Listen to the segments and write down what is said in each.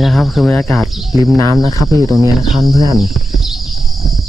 นี่นะครับ คือบรรยากาศริมน้ำนะครับที่อยู่ตรงนี้นะครับเพื่อน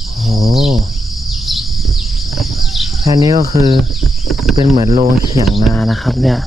โอ้โหแค่นี้ก็คือเป็นเหมือนโรงเขียงนานะครับ เนี่ย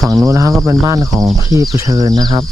ฝั่งนู้นนะครับก็เป็นบ้านของพี่ประเชิญนะครับ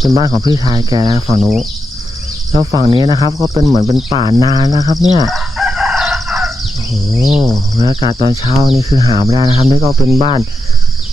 เป็นบ้านของพี่ชายแกนะฝั่งนู้นแล้วฝั่งนี้นะครับ ก็เป็นเหมือนเป็นป่านานะครับ เนี่ย โอ้โหบรรยากาศตอนเช้านี่คือหาไม่ได้นะครับนี่ก็เป็นบ้าน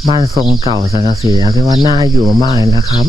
บ้านทรงเก่าสังกะสีนะครับที่ว่าน่าอยู่มากๆเลยนะครับ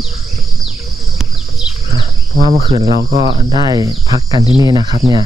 เพราะว่าเมื่อคืนเราก็ได้พักกันที่นี่นะครับเนี่ย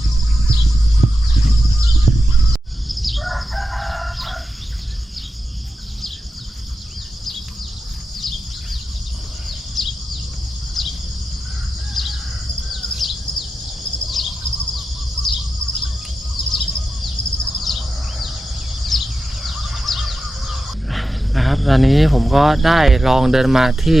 ตอนนี้ผมก็ได้ลองเดินมาที่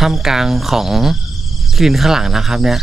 ถ้ำกลางของที่ดินข้างหลังนะครับ เนี่ย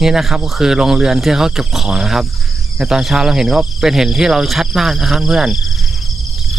นี่นะครับก็คือโรงเรือนที่เขาเก็บของนะครับในตอนเช้าเราเห็นก็เป็นเห็นที่เราชัดมากนะครับเพื่อน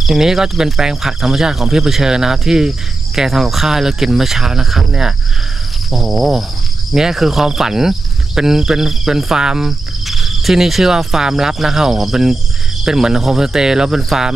ทีนี้ก็จะเป็นแปลงผักธรรมชาติของพี่ประเชิญนะครับ ที่แกทำกับข้าวให้เรากินเมื่อเช้านะครับ เนี่ย โอ้โหเนี่ยคือความฝันเป็นเป็นเป็นฟาร์มที่นี่ชื่อว่าฟาร์มลับนะครับผมเป็นเป็นเหมือนโฮมสเตย์แล้วเป็นฟาร์ม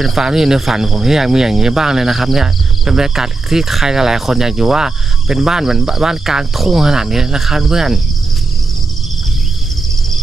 เป็นฟาร์มที่อยู่ในฝันผมที่อยากมีอย่างนี้บ้างเลยนะครับ เนี่ยเป็นบรรยากาศที่ใครหลายๆคนอยากอยู่ว่าเป็นบ้านเหมือนบ้านกลางทุ่งขนาดนี้นะครับเพื่อน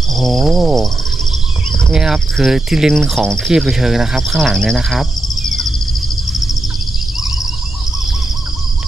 โอ้โหนี่ครับคือที่ดินของพี่ไปเชิญนะครับ ข้างหลังเนี่ยนะครับ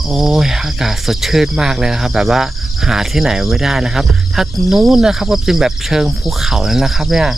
โอ้ยอากาศสดชื่นมากเลยนะครับ แบบว่าหาที่ไหนไม่ได้นะครับ ถ้านู้นนะครับก็เป็นแบบเชิงภูเขาแล้วนะครับ เนี่ย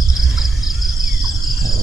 โอ้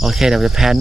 โอเคเดี๋ยวจะแพน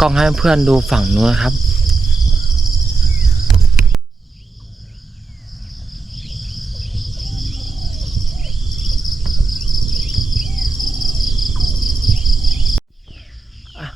กล้องให้เพื่อนดูฝั่งนู้นครับ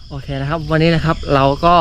โอเคนะครับ วันนี้นะครับเราก็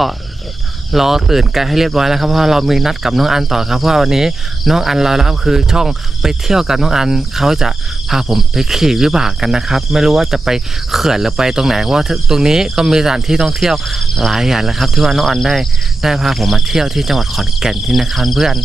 รอตื่นกันให้เรียบร้อยแล้วครับเพราะว่าเรามีนัดกับน้องอันต่อครับเพราะว่าวันนี้น้องอันเราแล้วคือช่องไปเที่ยวกับน้องอันเขาจะพาผมไปขี่วิบากกันนะครับ ไม่รู้ว่าจะไปเขื่อนหรือไปตรงไหนเพราะว่าตรงนี้ก็มีสถานที่ท่องเที่ยวหลายอย่างนะครับ ที่ว่าน้องอันได้ได้พาผมมาเที่ยวที่จังหวัดขอนแก่นที่นะครับเพื่อน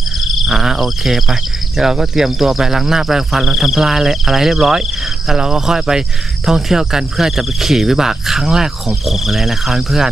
อ่าโอเคไปเดี๋ยวเราก็เตรียมตัวไปล้างหน้าแปรงฟันแล้วทำลายอะไรอะไรเรียบร้อย แล้วเราก็ค่อยไปท่องเที่ยวกันเพื่อจะไปขี่วิบากครั้งแรกของผมเลยนะครับเพื่อน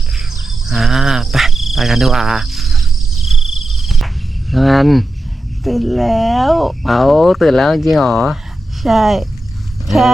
อ่าไป ไปกันดีกว่างั้นตื่นแล้ว เอาตื่นแล้วจริงเหรอ ใช่ แค่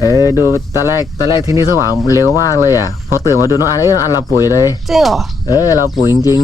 เออ ดูตอนแรกตอนแรกที่นี่สว่างเร็วมากเลยอะ พอตื่นมาดูน้องอันเอ้ยน้องอันเราปุ๋ยเลยจริงเหรอ เออเราปุ๋ยจริง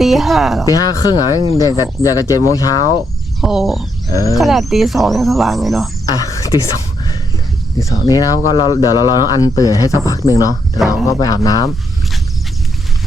ตีห้าเหรอๆตีห้าครึ่งอะเด็กกับอยากกับเจ็ดโมงเช้า โอ้เออขนาดตีสองยังสว่างเลยเนาะ อะตีสองตีสองนี้นะครับก็เราเดี๋ยวเรารอน้องอันตื่นให้สักพักหนึ่งเนาะเดี๋ยวเราก็ไปอาบน้ำ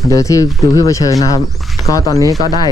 เดี๋ยวที่ดูพี่เผชิญนะครับ ก็ตอนนี้ก็ได้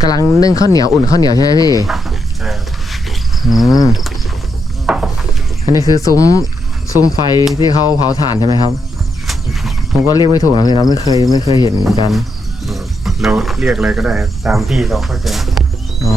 กำลังนึ่งข้าวเหนียวอุ่นข้าวเหนียวใช่ไหมพี่ใช่อืมอันนี้คือซุ้มซุ้มไฟที่เขาเผาถ่านใช่ไหมครับ ผมก็เรียกไม่ถูกนะพี่เราไม่เคยไม่เคยเห็นเหมือนกันเราเรียกอะไรก็ได้ครับตามที่เราเข้าใจอ๋อ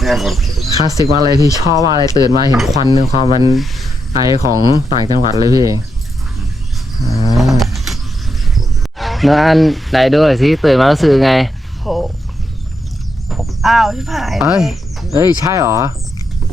แน่หมดคลาสสิกมากเลยพี่ชอบมากเลยตื่นมาเห็นควันในความมันไอของต่างจังหวัดเลยพี่อ่า น้องอันไหนด้วยสิตื่นมารู้สึกไง โหอ้าวชิบหายเลเอ้ยยเอ้ย ใช่เหรอ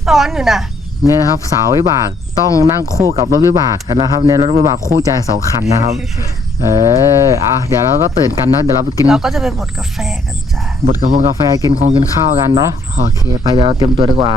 ร้อนอยู่นะเนี่ยนะครับสาววิบากต้องนั่งคู่กับรถวิบากกันนะครับเนี่ยรถวิบากคู่ใจสองคันนะครับ เอออะเดี๋ยวเราก็ตื่นกันเนาะเดี๋ยวเราไปกินเราก็จะไปบดกาแฟกันจ้ะบดกาแฟกาแฟกินคงกินข้าวกันเนาะโอเค ไปเดี๋ยวเราเตรียมตัวดีกว่า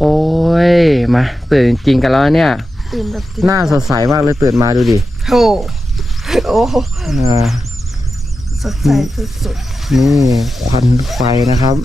โอ้ยมาตื่นจริงๆกันแล้วเนี่ย ตื่นแบบตื่หน้าสดใสมากเลยตื่นมาดูดิโห โอ้โหอ่าสดใสสุดนี่ควันไฟนะครับ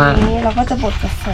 ว่าอันนี้เราก็จะบดกาแฟ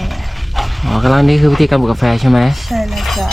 อ๋อกำลังนี่คือวิธีการบดกาแฟใช่ไหมใช่แล้วจ้ะ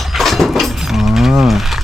อ๋อ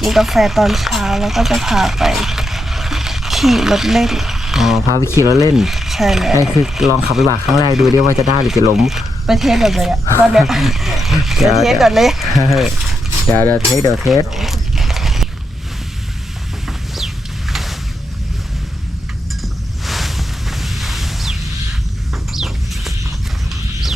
กินกาแฟตอนเช้าแล้วก็จะพาไปขี่รถเล่นอ๋อพาไปขี่รถเล่นใช่แล้วนี่คือลองขับไปบากครั้งแรกดูดิว่าจะได้หรือจะล้ม ไปเทสก่อนเลยอะตอนเนี้ยเดี๋ยวเทสก่อนเลย เดี๋ยวเดี๋ยวเทสเดี๋ยวเทส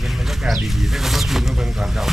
เป็นบรรยากาศดีๆได้ก็คืนมาเป็นก่อนเจ้า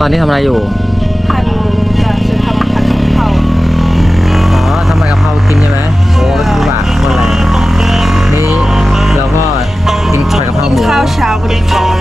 ตอนนี้ทำอะไรอยู่พันจะจะทำผัดกะเพราอ๋อทำอะไรกับเพรากินใช่ไหมโอ้ดูบากคนอะไรนี่เราก็กินผัดกะเพราหมูข้าวเช้ากันก่อน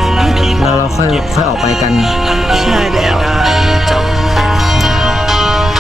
แล้วเราค่อยค่อยออกไปกันใช่แล้ว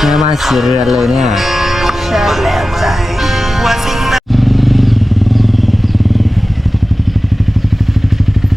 แม่บ้านสีเรือนเลยเนี่ย ใช่แล้วจ้ะ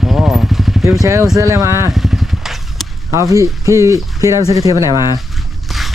โอ้พี่เชลซื้ออะไรมา เอาพี่พี่พี่ได้ซื้อกระเทียมไปไหนมา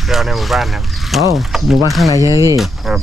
เดี๋ยวในหมู่บ้านครับ เอ้าหมู่บ้านข้างในใช่ไหมพี่ครับ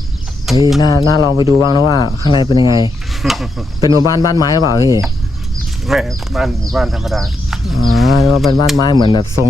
เฮ้ยน่าน่าลองไปดูบ้างแล้วว่าข้างในเป็นยังไง เป็นหมู่บ้านบ้านไม้หรือเปล่าพี่แม่บ้านหมู่บ้านธรรมดาอ๋อนึกว่าเป็นบ้านไม้เหมือนแบบทรง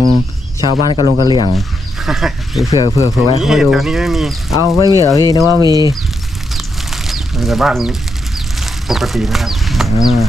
ชาวบ้านกะลงกะเหลี่ยงเผื่อเผื่อเผื่อไว้ให้ดู แถวนี้ไม่มีเอ้าไม่มีเหรอพี่นึกว่ามี มีแต่บ้านปกตินะครับอ่า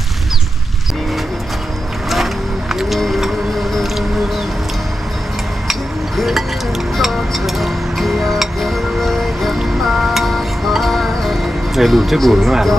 เลยดูดจะดูดข้างหลังเน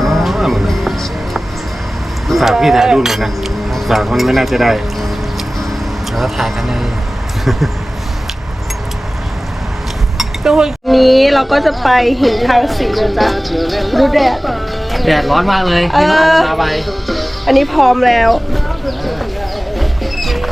าะมึงฝากพี่ถ่ายรูปหน่อยนะฝากมันไม่น่าจะได้แล้วก็ถ่ายกันได้ทุกคนนี้เราก็จะไปหินทางสีนะจ๊ะดูแดดแดดร้อนมากเลยเออนี่ต้องเอาชาไปอันนี้พร้อมแล้ว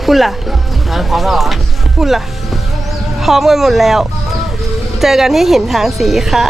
คุณล่ะอะพร้อมแล้วเหรอคุณล่ะ พร้อมกันหมดแล้ว เจอกันที่หินทางสีค่ะ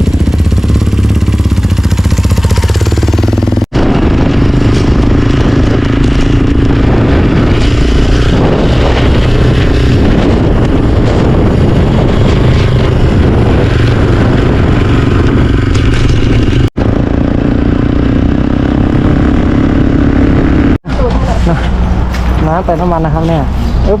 น้ำเติมน้ำมันนะครับเนี่ยอึ๊บ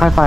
ค่อยๆไป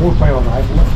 พูดไปออกหลายพูด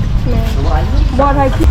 บอไทยพี่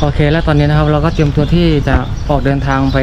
โอเค แล้วตอนนี้นะครับเราก็เตรียมตัวที่จะออกเดินทางไป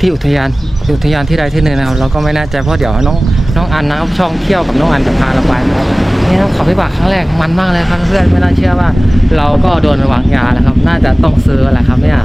ที่อุทยานอุทยานที่ใดที่หนึ่งนะครับ เราก็ไม่แน่ใจเพราะเดี๋ยวน้องน้องอันนะครับช่องเที่ยวกับน้องอันจะพาเราไปนะครับนี่นะครับขับวิบากครั้งแรกมันมากเลยครับเพื่อนไม่น่าเชื่อว่า เราก็โดนวางยาแล้วครับ น่าจะต้องซื้อแหละครับเนี่ย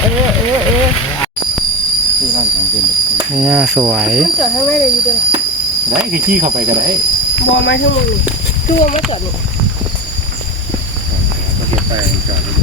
เออเออเออที่ร้านของเป็นเนี่ยสวย มันจอดข้างในเลยอยู่ด้วยได้คือขี้เข้าไปก็ได้บอลไม้ทั้งหมดนี่คือว่ามาจอดนี่ก็เก็บไปจอดไว้ดู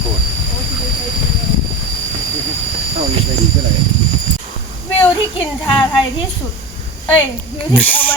โคตรเอาอีกไปดีก็เลยวิวที่กินชาไทยที่สุด เอ้ยวิวที่เอาไหม